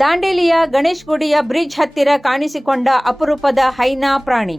ದಾಂಡೇಲಿಯ ಗಣೇಶ್ ಗುಡಿಯ ಬ್ರಿಡ್ಜ್ ಹತ್ತಿರ ಕಾಣಿಸಿಕೊಂಡ ಅಪರೂಪದ ಹೈನಾ ಪ್ರಾಣಿ.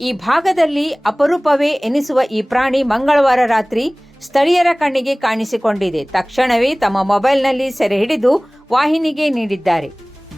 ಈ ಭಾಗದಲ್ಲಿ ಅಪರೂಪವೇ ಎನಿಸುವ ಈ ಪ್ರಾಣಿ ಮಂಗಳವಾರ ರಾತ್ರಿ ಸ್ಥಳೀಯರ ಕಣ್ಣಿಗೆ ಕಾಣಿಸಿಕೊಂಡಿದೆ. ತಕ್ಷಣವೇ ತಮ್ಮ ಮೊಬೈಲ್ನಲ್ಲಿ ಸೆರೆ ಹಿಡಿದು ವಾಹಿನಿಗೆ ನೀಡಿದ್ದಾರೆ.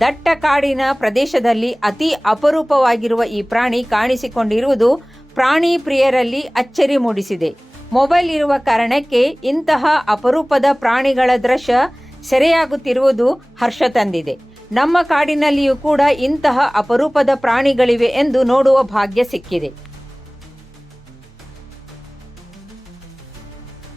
ದಟ್ಟ ಕಾಡಿನ ಪ್ರದೇಶದಲ್ಲಿ ಅತಿ ಅಪರೂಪವಾಗಿರುವ ಈ ಪ್ರಾಣಿ ಕಾಣಿಸಿಕೊಂಡಿರುವುದು ಪ್ರಾಣಿ ಪ್ರಿಯರಲ್ಲಿ ಅಚ್ಚರಿ ಮೂಡಿಸಿದೆ. ಮೊಬೈಲ್ ಇರುವ ಕಾರಣಕ್ಕೆ ಇಂತಹ ಅಪರೂಪದ ಪ್ರಾಣಿಗಳ ದೃಶ್ಯ ಸೆರೆಯಾಗುತ್ತಿರುವುದು ಹರ್ಷ ತಂದಿದೆ. ನಮ್ಮ ಕಾಡಿನಲ್ಲಿಯೂ ಕೂಡ ಇಂತಹ ಅಪರೂಪದ ಪ್ರಾಣಿಗಳಿವೆ ಎಂದು ನೋಡುವ ಭಾಗ್ಯ ಸಿಕ್ಕಿದೆ.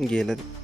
गेलं